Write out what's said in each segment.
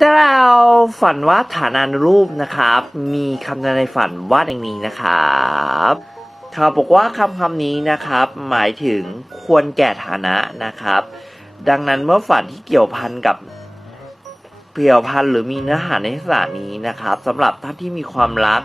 ถ้าเราฝันว่าฐานานุรูปนะครับ มีคำในฝันว่าอย่างนี้นะครับเขาบอกว่าคำคำนี้นะครับ หมายถึงควรแก่ฐานะนะครับ ดังนั้นเมื่อฝันที่เกี่ยวพันกับเกี่ยวพันหรือมีเนื้อหาในลักษณะนี้นะครับสำหรับท่านที่มีความรัก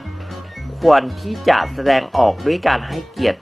ควรที่จะแสดงออกด้วยการให้เกียรติ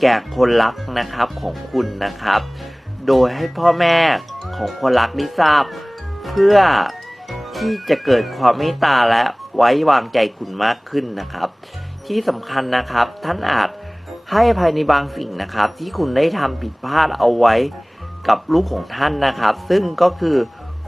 แก่คนรักนะครับของคุณนะครับ โดยให้พ่อแม่ของคนรักได้ทราบ เพื่อ ที่จะเกิดความเมตตาและไว้วางใจคุณมากขึ้นนะครับ ที่สำคัญนะครับ ท่านอาจให้ภัยในบางสิ่งนะครับ ที่คุณได้ทำผิดพลาดเอาไว้กับลูกของท่านนะครับ ซึ่งก็คือ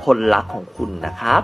คนรักของคุณนะครับ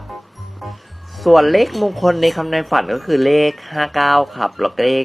ส่วนเลขมงคลในคำในฝันก็คือเลข 59 ครับ แล้วก็เลข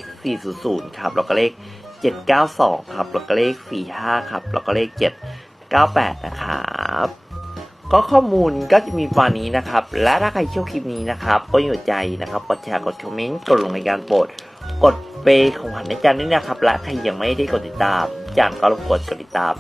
400 ครับ แล้วก็เลข 792 ครับ แล้วก็เลข 45 ครับ แล้วก็เลข 798 นะครับ ก็ข้อมูลก็จะมีประมาณนี้นะครับ และถ้าใครชอบคลิปนี้นะครับก็อย่าใจนะครับกดแชร์กดคอมเมนต์กดลงในการโปรดกดเปย์ของหันในจานนี้นะครับ และใครยังไม่ได้กดติดตามจานก็รบกวนกดติดตาม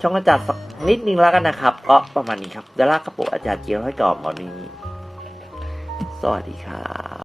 ช่องอาจารย์สักนิดนึงแล้วกันนะครับ ก็ประมาณนี้ครับดารากระโปรดอาจารย์เจียวให้ก่อนวันนี้ สวัสดีครับ